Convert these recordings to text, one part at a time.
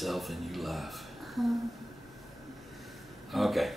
Myself and you laugh. Uh-huh. Okay.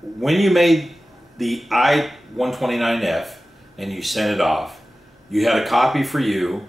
When you made the I-129F and you sent it off, you had a copy for you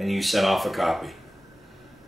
and you sent off a copy.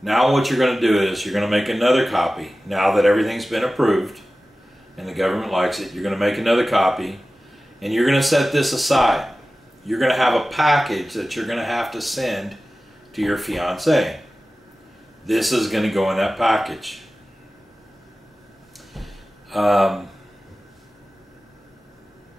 Now what you're going to do is you're going to make another copy. Now that everything's been approved and the government likes it, you're going to make another copy and you're going to set this aside. You're going to have a package that you're going to have to send to your fiance. This is going to go in that package. Um,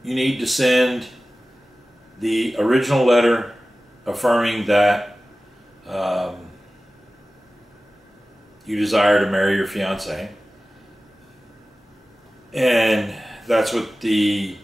you need to send the original letter affirming that um, you desire to marry your fiance. And that's with the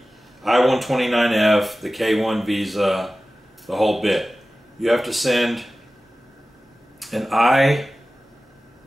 I-129F, the K-1 visa, the whole bit. You have to send an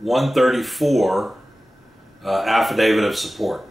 I-134 uh, affidavit of support.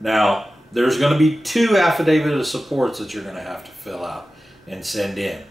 Now, there's going to be two affidavit of supports that you're going to have to fill out and send in.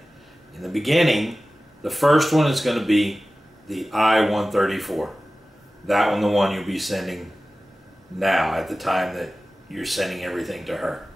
In the beginning, the first one is going to be the I-134. That one, the one you'll be sending now at the time that you're sending everything to her.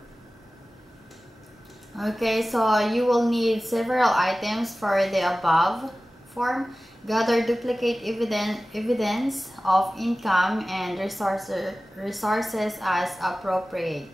Okay, so you will need several items for the above form. Gather duplicate evidence, evidence of income and resources, resources as appropriate.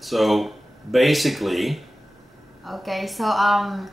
So basically, Okay, so um,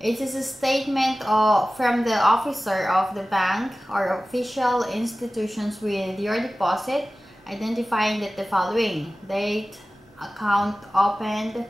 it is a statement of, from the officer of the bank or official institutions with your deposit identifying that the following date, account opened,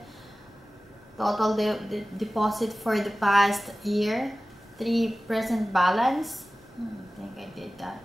total de de deposit for the past year, three present balance. Hmm, I think I did that.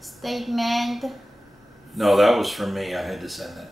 Statement. no, that was for me. I had to send that.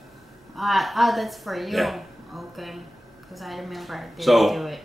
Ah, ah that's for you. Yeah. Okay, because I remember I didn't So- do it.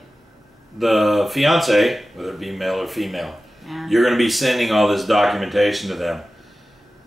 The fiance, whether it be male or female, Yeah. you're going to be sending all this documentation to them.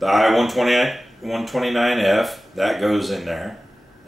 The I-129 129F, that goes in there.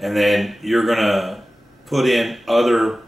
And then you're going to put in other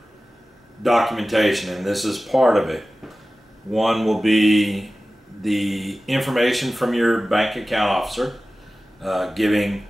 documentation, and this is part of it. One will be the information from your bank account officer, uh, giving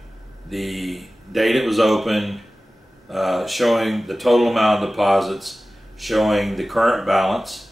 the date it was opened, uh, showing the total amount of deposits, showing the current balance,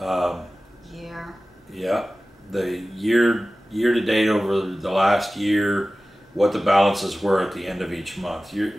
um, Year. yeah, the year year to date over the last year, what the balances were at the end of each month. Your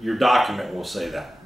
your document will say that.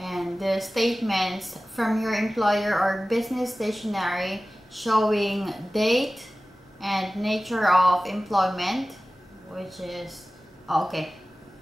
And the statements from your employer or business stationery showing date and nature of employment which is oh, okay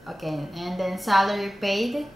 okay and then salary paid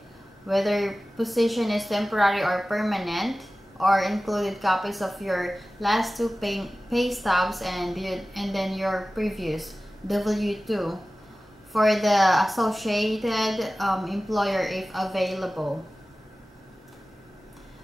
whether position is temporary or permanent or included copies of your last two pay, pay stubs and your, and then your previous W2 for the associated um, employer if available.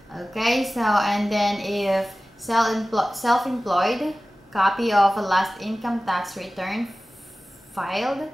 Okay, so and then if self-employed, copy of a last income tax return filed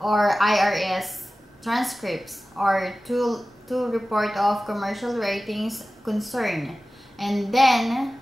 or IRS transcripts or two, two report of commercial ratings concern and then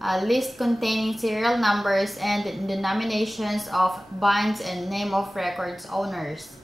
a list containing serial numbers and denominations of bonds and name of records owners.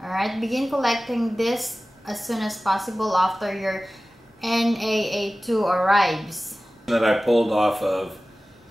Alright, begin collecting this as soon as possible after your NOA2 arrives. That I pulled off of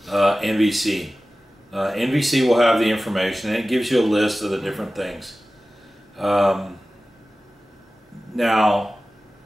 uh, NVC. Uh, NVC will have the information and it gives you a list of the different things. Um, now,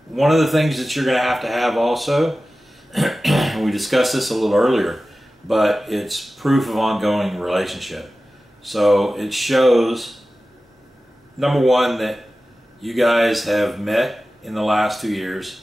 one of the things that you're going to have to have also, we discussed this a little earlier, but it's proof of ongoing relationship. So it shows, number one, that you guys have met in the last two years.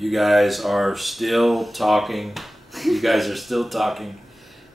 You guys are still talking. You guys are still talking.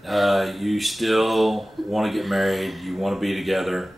Uh, you still want to get married. You want to be together.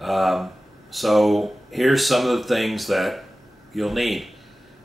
Um, so here's some of the things that you'll need.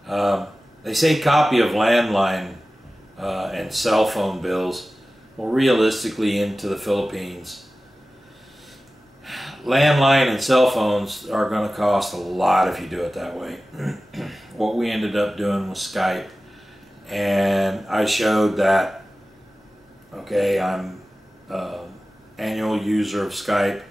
Um, they say copy of landline uh, and cell phone bills. Well, realistically, into the Philippines, landline and cell phones are going to cost a lot if you do it that way. what we ended up doing was Skype, and I showed that. Okay, I'm uh, annual user of Skype.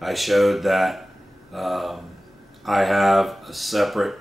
I showed that um, I have a separate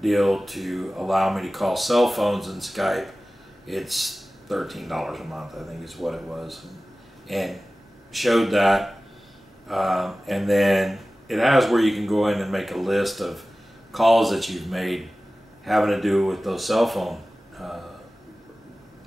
deal to allow me to call cell phones in Skype. It's thirteen dollars a month, I think is what it was, and showed that. Um, and then it has where you can go in and make a list of calls that you've made having to do with those cell phone, uh,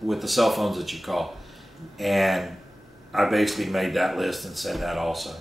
with the cell phones that you call, and I basically made that list and sent that also.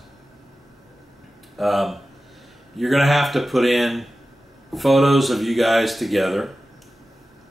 Um, you're going to have to put in photos of you guys together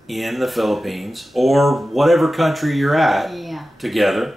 in the Philippines or whatever country you're at Yeah. together.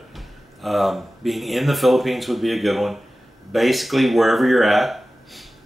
Um, being in the Philippines would be a good one. Basically, wherever you're at,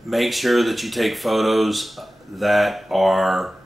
make sure that you take photos that are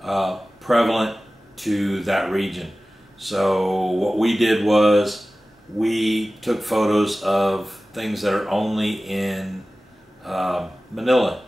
uh, prevalent to that region. So, what we did was we took photos of things that are only in um, Manila,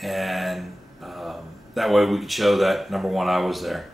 and um, that way we could show that number one, I was there.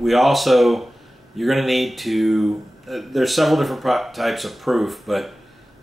we also you're going to need to uh, there's several different types of proof but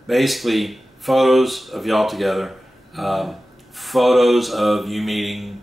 basically photos of y'all together um, photos of you meeting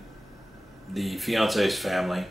the fiance's family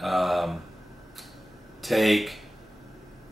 um, take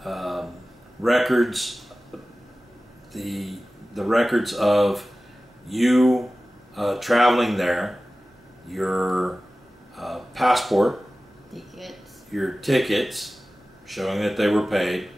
um, records the the records of you uh, traveling there your uh, passport Tickets. your tickets showing that they were paid,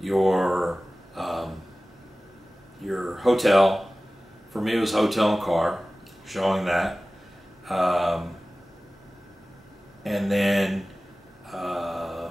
your um, your hotel. For me, it was hotel and car, showing that, um, and then uh,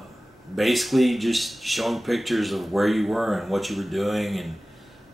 basically just showing pictures of where you were and what you were doing, and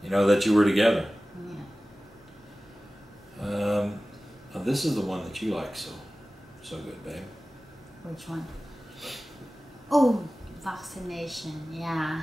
you know that you were together. Yeah. Um, oh, this is the one that you like so so good, babe. Which one? Oh, vaccination. Yeah.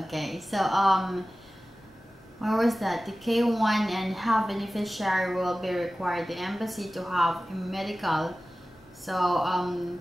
Okay, so um, where was that? The K1 and half beneficiary will be required the embassy to have a medical. So um,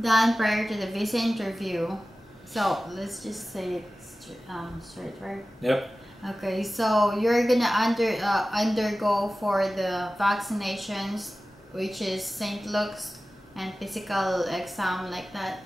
done prior to the visa interview. So let's just say it straight, um, straight, right? Yep. Okay, so you're gonna under uh, undergo for the vaccinations, which is St. Luke's and physical exam like that.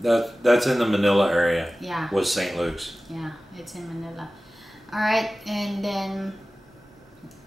That that's in the Manila area. Yeah, Was St. Luke's. yeah, it's in Manila. All right, and then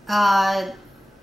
uh,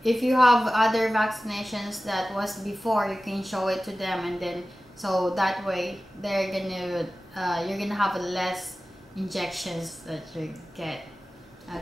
if you have other vaccinations that was before, you can show it to them, and then so that way they're gonna uh, you're gonna have less injections that you get.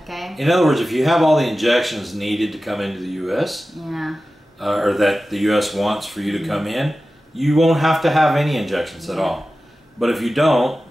Okay. In other words, if you have all the injections needed to come into the U.S. Yeah. Uh, or that the U.S. wants for you to come in, you won't have to have any injections at all. But if you don't,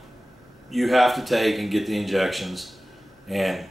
you have to take and get the injections, and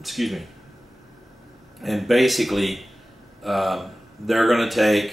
excuse me, and basically, um, they're going to take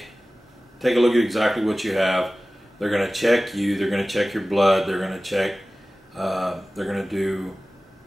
take a look at exactly what you have. They're going to check you. They're going to check your blood. They're going to check. Uh, they're going to do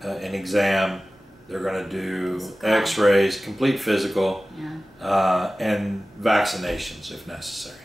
uh, an exam. They're going to do X-rays, complete physical, Yeah. uh, and vaccinations if necessary.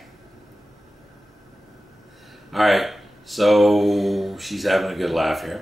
All right, so she's having a good laugh here.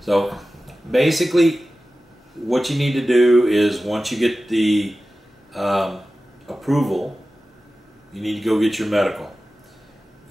So basically, what you need to do is once you get the um, approval, you need to go get your medical.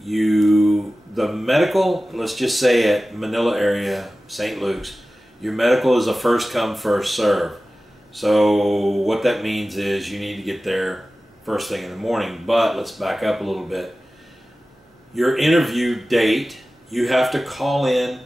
You the medical, let's just say at Manila area, St. Luke's, your medical is a first come first serve. So what that means is you need to get there first thing in the morning. But let's back up a little bit. Your interview date, you have to call in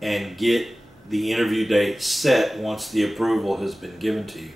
and get the interview date set once the approval has been given to you.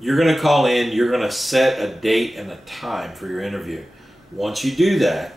You're going to call in, you're going to set a date and a time for your interview. Once you do that,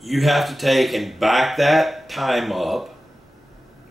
you have to take and back that time up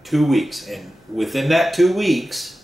two weeks. And within that two weeks,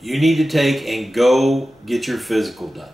you need to take and go get your physical done.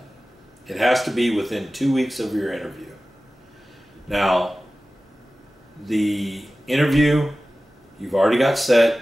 It has to be within two weeks of your interview. Now, the interview you've already got set.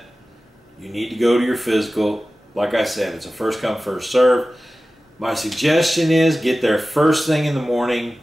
You need to go to your physical. Like I said, it's a first come, first serve. My suggestion is get there first thing in the morning.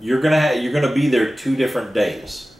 You're gonna you're gonna be there two different days.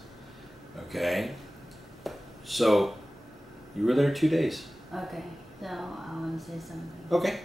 Okay. So you were there two days. Okay, so I want to say something. Okay.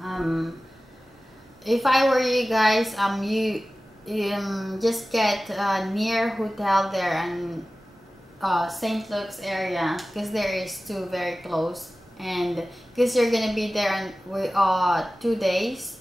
Um, if I were you guys, um, you um just get uh, near hotel there and uh, St. Luke's area because there is two very close. And because you're gonna be there on we uh two days.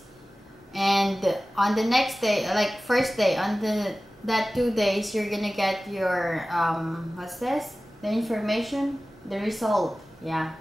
And on the next day like first day on the that two days you're gonna get your um what's this? The information? The result. Yeah.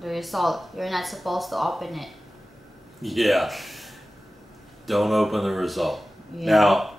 The result. You're not supposed to open it. Yeah. Don't open the result. yeah. Now,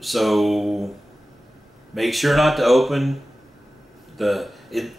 so make sure not to open the it.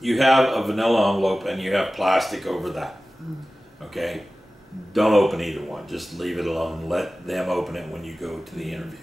You have a vanilla envelope and you have plastic over that. Mm. Okay, don't open either one. Just leave it alone. Let them open it when you go to the mm. interview.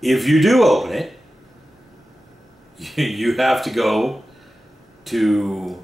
If you do open it, you have to go to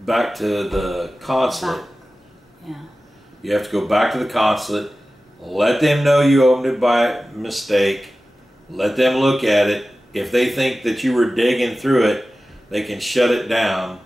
back to the consulate. Back. yeah You have to go back to the consulate, let them know you opened it by mistake, let them look at it. If they think that you were digging through it, they can shut it down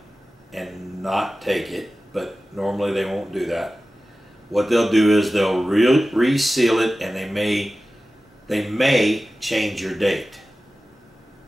and not take it, but normally they won't do that. What they'll do is they'll re- reseal it and they may they may change your date.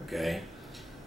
Okay?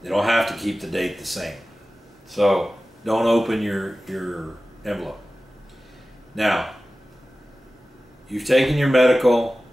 They don't have to keep the date the same. So, don't open your your envelope. Now, you've taken your medical,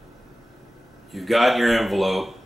you've gotten your envelope.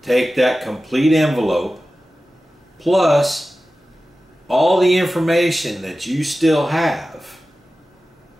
Take that complete envelope plus all the information that you still have.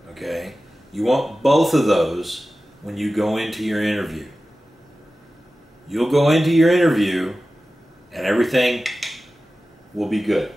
Okay? You want both of those when you go into your interview. You'll go into your interview and everything will be good.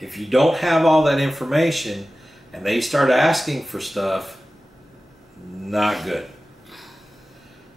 If you don't have all that information, and they start asking for stuff, not good.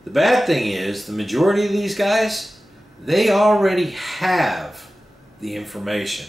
The bad thing is, the majority of these guys, they already have the information.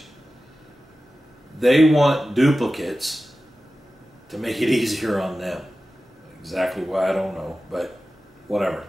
They want duplicates to make it easier on them. Exactly why I don't know, but whatever.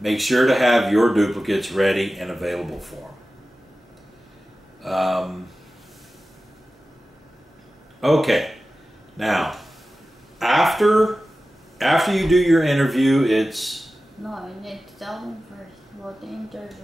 Make sure to have your duplicates ready and available for them. Um, okay. Now, after after you do your interview, it's no you need to tell them first about the interview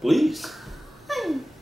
please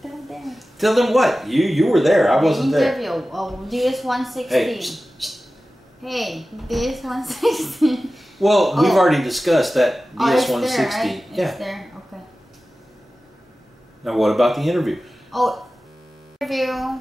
tell them tell them what you you were there. I wasn't the there. interview oh DS 160 Hey, hey DS 160 well, we've Oh. already discussed that oh DS it's one sixty. right it's there okay Now, what about the interview? Oh, interview.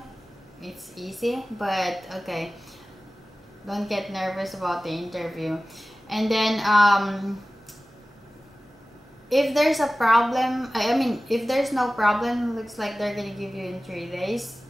It's easy, but okay. Don't get nervous about the interview. And then, um, if there's a problem, I I mean, if there's no problem, looks like they're gonna give you in three days.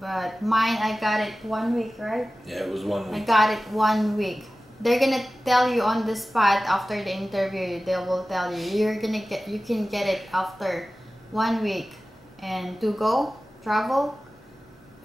But mine, I got it one week, right? Yeah, it was one week I got it one week. They're gonna tell you on the spot after the interview. They will tell you you're gonna get you can get it after one week. And to go travel,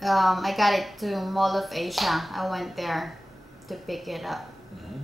um, I got it to Mall of Asia. I went there to pick it up. Mhm.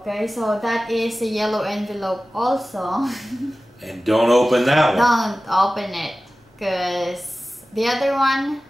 Okay, so that is a yellow envelope also. And don't open that one. Don't open it, cause the other one,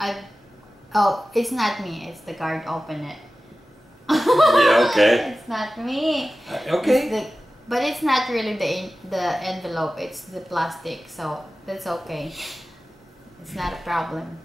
I, oh, it's not me. It's the guard. Open it. Yeah, okay. it's not me. Uh, Okay. It's the, but it's not really the the envelope. It's the plastic, so that's okay. It's not a problem.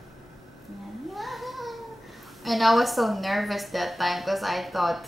And I was so nervous that time because I thought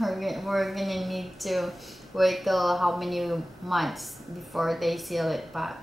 we're gonna, we're gonna need to wait till how many months before they seal it back.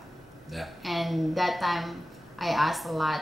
Yeah. And that time I asked a lot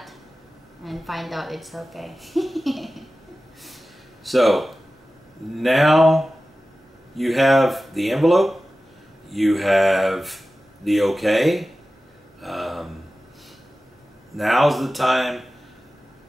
and find out it's okay. So now you have the envelope, you have the okay. Um, now's the time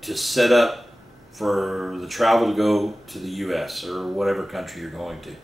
to set up for the travel to go to the U.S. or whatever country you're going to.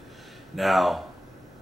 Now,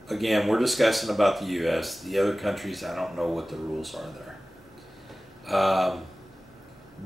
again, we're discussing about the U.S. The other countries, I don't know what the rules are there. Um,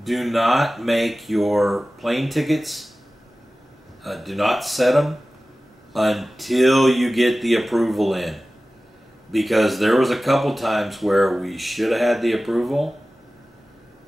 do not make your plane tickets, uh, do not set them until you get the approval in. Because there was a couple times where we should have had the approval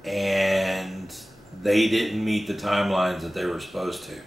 and they didn't meet the timelines that they were supposed to.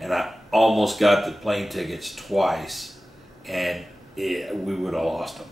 And I almost got the plane tickets twice and it, we would have lost them.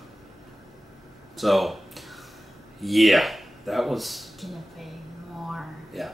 So, yeah, that was Gonna pay more. yeah.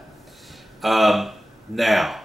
Um, now,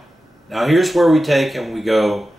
now here's where we take and we go.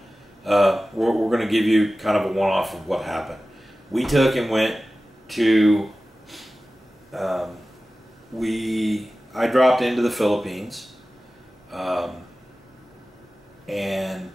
Uh, we're we're going to give you kind of a one-off of what happened. We took and went to. Um, we I dropped into the Philippines, um, and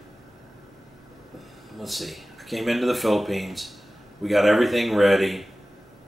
let's see. I came into the Philippines. We got everything ready.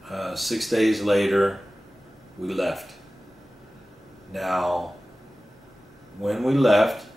Uh, six days later, we left. Now, when we left,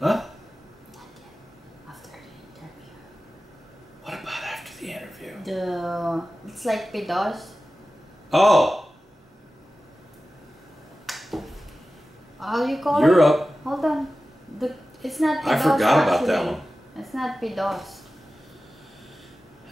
huh? After the interview. What about after the interview? The it's like PIDOS. Oh, How do you call it? you're. Hold on. The it's not PIDOS. I forgot about that actually. one. It's not PIDOS.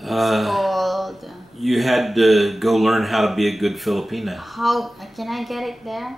It's Uh, called you had to go learn how to be a good Filipina. how can I get it there?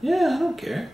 Yeah, I don't care.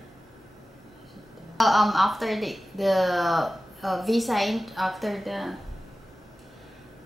Uh, um after the the uh, visa after the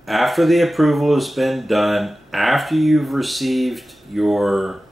After the approval has been done, after you've received your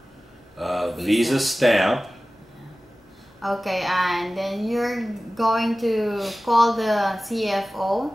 uh, visa Visa. stamp, Okay, and then you're going to call the CFO,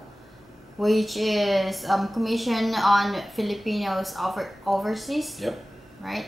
which is um, Commission on Filipinos over, Overseas, yep, right?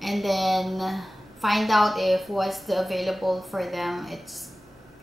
And then find out if what's the available for them. It's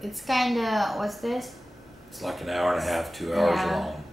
it's kind of what's this? it's like an hour and a half, two hours Yeah. long.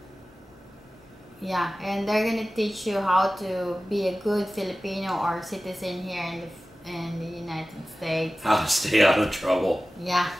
Yeah, and they're gonna teach you how to be a good Filipino or citizen here in the in the United States. How to stay out of trouble. Yeah,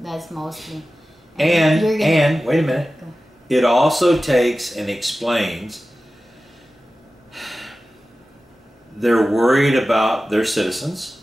that's mostly. And gonna- and wait a minute. Go. It also takes and explains they're worried about their citizens,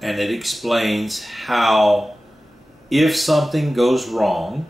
and it explains how, if something goes wrong,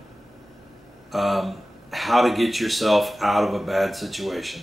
um, how to get yourself out of a bad situation.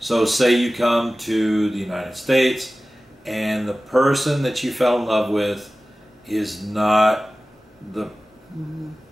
So, say you come to the United States, and the person that you fell in love with is not the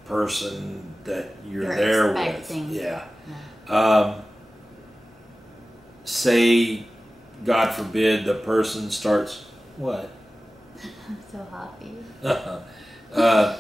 person that you're, You're there expecting. with. Yeah. Um, say, God forbid, the person starts what? I'm so happy. uh,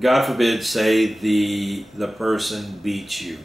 God forbid, say the the person beats you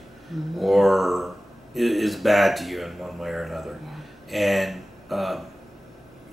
or is bad to you in one way or another, and um,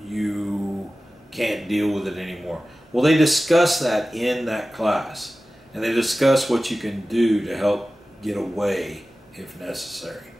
you can't deal with it anymore. Well, they discuss that in that class, and they discuss what you can do to help get away if necessary.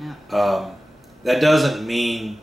Yeah. Um, that doesn't mean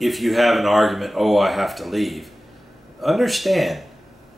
if you have an argument, oh, I have to leave. Understand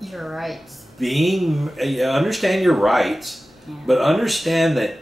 Your rights. being understand your rights, Yeah. but understand that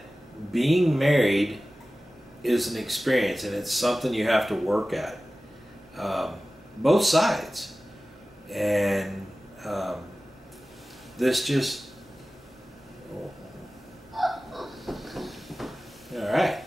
being married is an experience and it's something you have to work at. Um, both sides, and um, this just all right,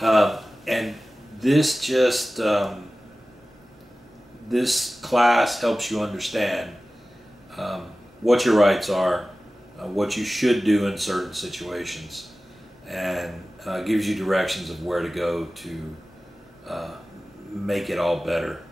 um, and this just um, this class helps you understand um, what your rights are, uh, what you should do in certain situations, and uh, gives you directions of where to go to uh, make it all better.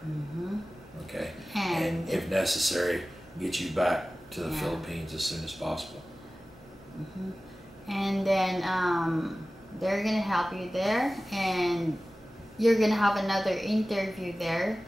Okay, And- if necessary, get you back to the Yeah. Philippines as soon as possible. and then um, they're gonna help you there and you're gonna have another interview there.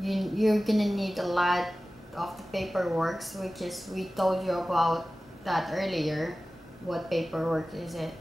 You, you're gonna need a lot of the paperwork which is we told you about that earlier what paperwork is it.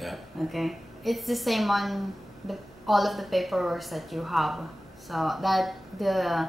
Yeah, okay. It's the same on the all of the paperwork that you have. So that the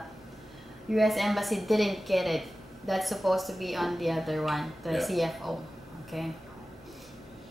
u.s embassy didn't get it that's supposed to be on the other one the Yeah. cfo okay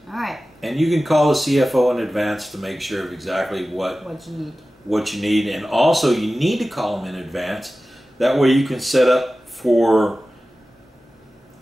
all right and you can call the CFO in advance to make sure of exactly what what you need what you need, and also you need to call them in advance. That way you can set up for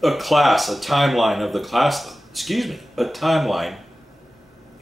a class, a timeline of the class. Excuse me, a timeline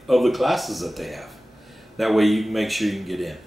of the classes that they have. That way you can make sure you can get in.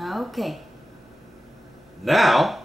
Okay. Now,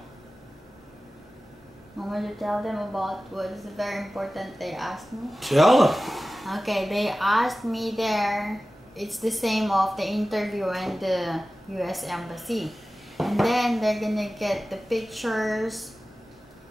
I Want to tell them about what is very important they asked me? tell them. Okay, they asked me there. It's the same of the interview and the U.S. Embassy. And then they're gonna get the pictures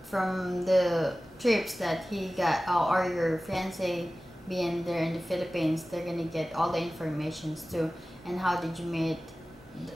from the trips that he got, or your fiance being there in the Philippines. They're gonna get all the informations too. And how did you meet?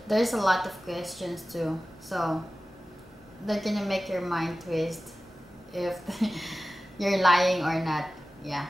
There's a lot of questions too. So they're gonna make your mind twist if you're lying or not. Yeah.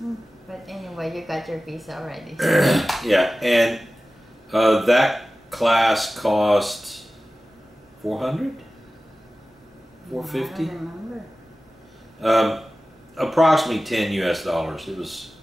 Mm, But anyway, you got your visa already. Yeah, and uh, that class cost 400 I 450 don't remember. um, approximately 10 US dollars. It was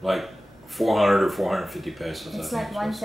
like 400 or 450 pesos. I It's think like it was.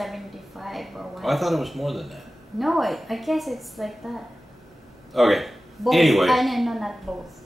or one. Oh, I thought it was more than that. No, I, I guess it's like that. Okay, Both. Anyway. I no, no, not both.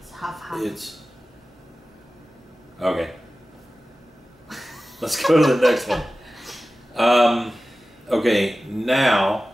It's half half. it's okay. Let's go to the next one. Um, okay, now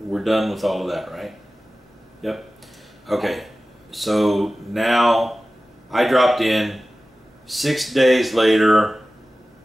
we're done with all of that, right? Yep. Okay, so now I dropped in. Six days later,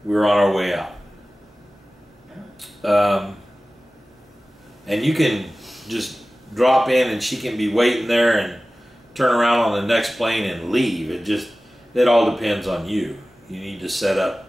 we were on our way out. Um, and you can just drop in, and she can be waiting there and turn around on the next plane and leave. It just it all depends on you. You need to set up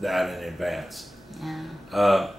that in advance. yeah. Uh,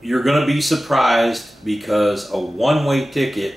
you're going to be surprised because a one-way ticket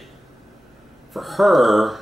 for her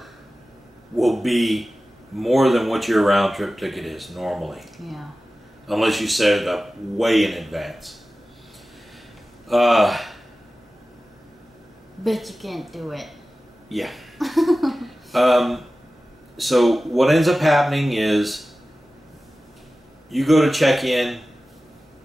will be more than what your round trip ticket is normally, Yeah. unless you set it up way in advance. Uh, But you can't do it. yeah. Um, so what ends up happening is you go to check in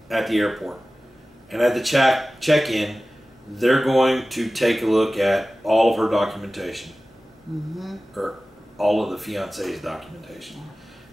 at the airport, and at the check check in, they're going to take a look at all of her documentation, Mm-hmm. or all of the fiance's documentation.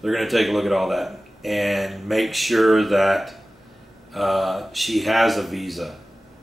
They're going to take a look at all that and make sure that uh, she has a visa,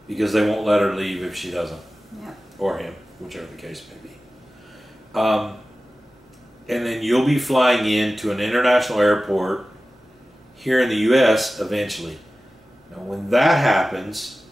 because they won't let her leave if she doesn't Yep. or him, whichever the case may be. Um, and then you'll be flying into an international airport here in the U.S. eventually. Now, when that happens,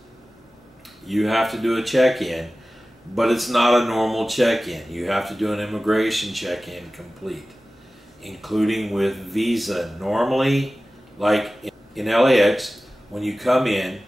you have to do a check-in, but it's not a normal check-in. You have to do an immigration check-in complete, including with visa. Normally, like in, in LAX, when you come in,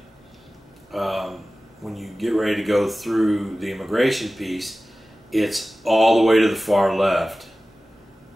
um, when you get ready to go through the immigration piece, it's all the way to the far left,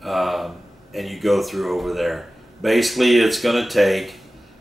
um, and you go through over there. Basically, it's going to take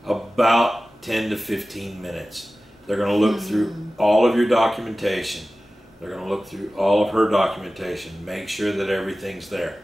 about 10 to 15 minutes. They're going to look through all of your documentation. They're going to look through all of her documentation, make sure that everything's there.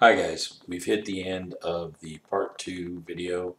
Hi guys, we've hit the end of the part two video,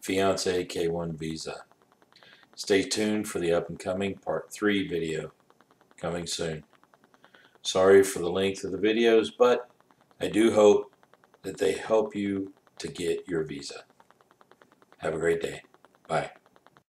Fiance K1 Visa. Stay tuned for the up and coming part 3 video coming soon. Sorry for the length of the videos, but I do hope that they help you to get your visa. Have a great day. Bye.